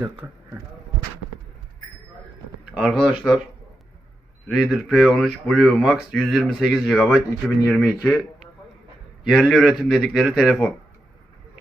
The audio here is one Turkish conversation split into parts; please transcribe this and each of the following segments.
Bir dakika. Heh. Arkadaşlar Reader P13 Blue Max 128 GB 2022 yerli üretim dedikleri telefon.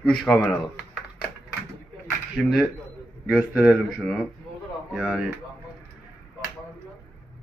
3 kameralı. Şimdi gösterelim şunu. Yani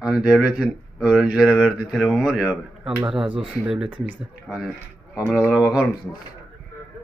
hani devletin öğrencilere verdiği telefon var ya abi. Allah razı olsun devletimizde. Hani kameralara bakar mısınız?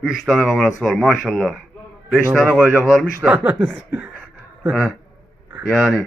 3 tane kamerası var maşallah. 5 Şuna tane koyacaklarmış da. Heh. yani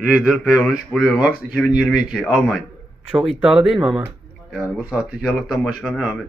Reader P13 Blue Max 2022 almayın. Çok iddialı değil mi ama? Yani bu sahtekarlıktan başka ne abi?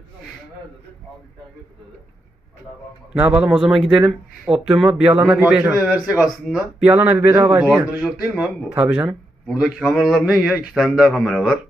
Ne yapalım o zaman gidelim Optimum'a bir alana bir mahkemeye bedava. versek aslında. Bir alana bir bedavaydı Değil mi? ya. Dolandırıcılık değil mi abi bu? Tabii canım. Buradaki kameralar ne ya? İki tane daha kamera var.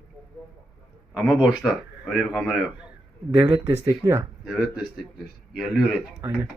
Ama boşta. Öyle bir kamera yok. Devlet destekliyor. Devlet destekliyor. Yerli üretim. Aynen.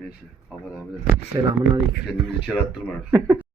Neyse. Kapat abi de. Selamun aleyküm. Kendimizi içeri attırmayalım.